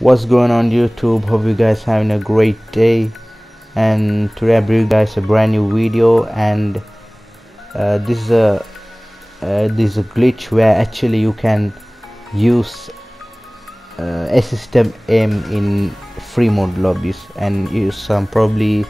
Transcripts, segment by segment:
what's going on youtube? Hope you guys having a great day. And today i bring you guys a brand new video and uh, this is a uh, this is a glitch where actually you can use uh, system aim in free mode lobbies and use some probably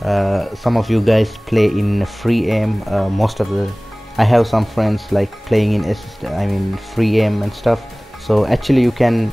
uh, some of you guys play in free aim uh, most of the I have some friends like playing in assist I mean free aim and stuff. So actually you can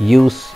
use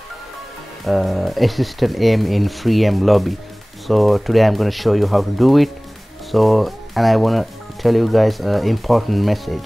uh, assistant aim in free aim lobby. So today I'm gonna show you how to do it. So and I wanna tell you guys an important message.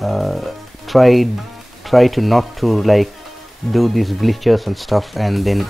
Uh, try try to not to like do these glitches and stuff and then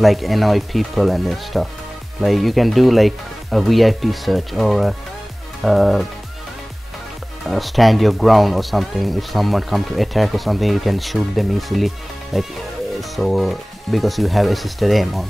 like annoy people and then stuff. Like you can do like a VIP search or a, a, a stand your ground or something. If someone come to attack or something you can shoot them easily. Like so because you have assisted aim on.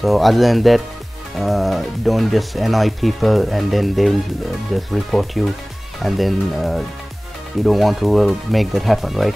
So other than that uh, don't just annoy people and then they will uh, just report you and then uh, you don't want to uh, make that happen right?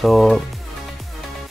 So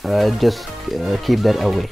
uh, just uh, keep that away.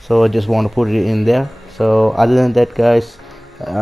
So I just want to put it in there. So other than that guys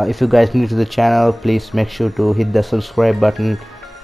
if you guys new to the channel please make sure to hit the subscribe button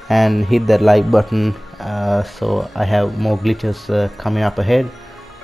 and hit that like button. So I have more glitches coming up ahead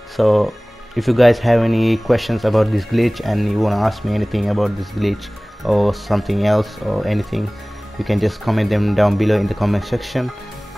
so if you guys have any questions about this glitch and you want to ask me anything about this glitch or something else or anything you can just comment them down below in the comment section.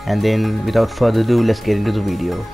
And then without further ado let's get into the video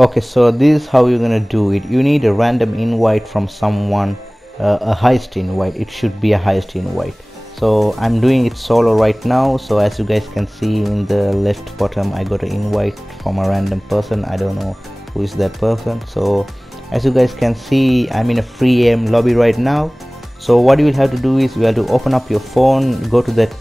okay so this is how you're gonna do it. You need a random invite from someone uh, a heist invite. It should be a heist invite. So i'm doing it solo right now. So as you guys can see in the left bottom i got an invite from a random person. I don't know who is that person. So as you guys can see i'm in a free aim lobby right now. So what you will have to do is you have to open up your phone go to that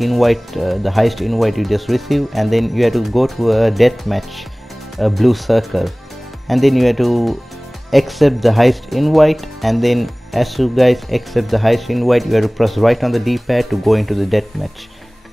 invite uh, the heist invite you just received and then you have to go to a deathmatch a blue circle and then you have to accept the heist invite. And then as you guys accept the heist invite you have to press right on the d-pad to go into the deathmatch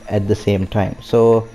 at the same time. So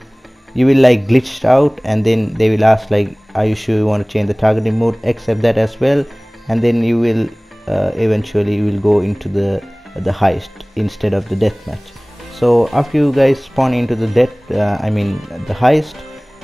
you will like glitched out. And then they will ask like are you sure you want to change the targeting mode? Accept that as well. And then you will uh, eventually you will go into the the heist instead of the deathmatch. So after you guys spawn into the death uh, i mean the heist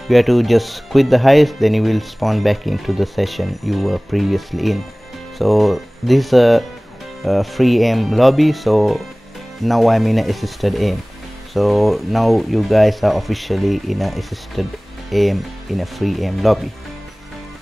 you have to just quit the heist then you will spawn back into the session you were previously in. So this is a, a free aim lobby so now I'm in an assisted aim. So now you guys are officially in an assisted aim in a free aim lobby.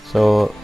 So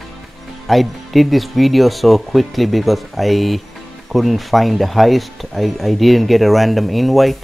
I did this video so quickly because I couldn't find the heist. I, I didn't get a random invite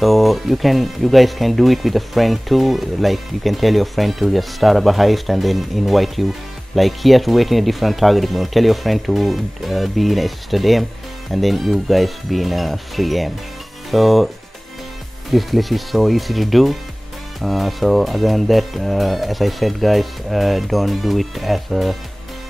so you can you guys can do it with a friend too. Like you can tell your friend to just start up a heist and then invite you. Like he has to wait in a different targeting mode. Tell your friend to uh, be in assisted aim and then you guys be in a free aim so this glitch is so easy to do. Uh, so other than that uh, as I said guys uh, don't do it as a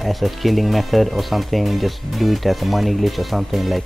as a killing method or something. Just do it as a money glitch or something. Like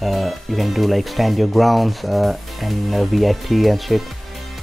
uh, you can do like stand your grounds uh, and uh, VIP and shit.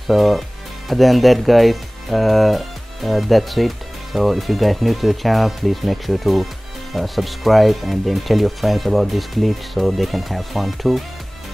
So other than that guys uh, uh, that's it. So if you guys new to the channel please make sure to uh, subscribe and then tell your friends about this glitch so they can have fun too.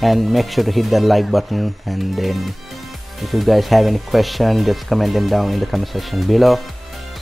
And make sure to hit that like button and then if you guys have any question just comment them down in the comment section below.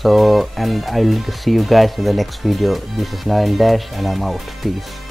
So and i'll see you guys in the next video. This is Narendash and i'm out. Peace